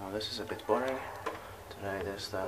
Now this is a bit boring. Today is the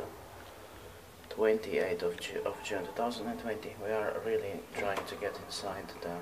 28th of, of June 2020. We are really trying to get inside the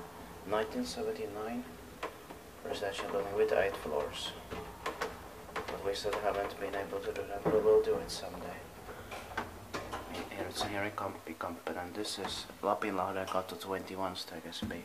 1979 residential building with eight floors. But we still haven't been able to do that. We will do it someday. Here it's Henry Kamppi Kampen and this is Lapinlahden Katu 21 Stegesby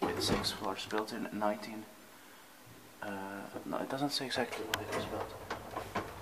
with six floors built in 19 uh, no, it doesn't say exactly when it was built.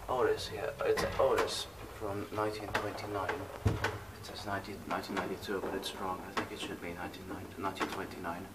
Otis, oh, yeah, it's oh, Otis from 1929. It says 19, 1992, but it's wrong. I think it should be 1929.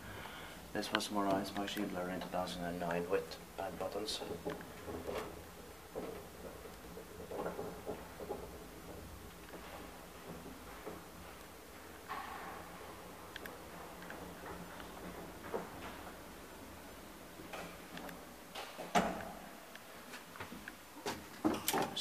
This was morized by Schindler in 2009 with bad buttons.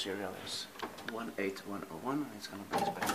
Serial is 18101 and it's going to be inspected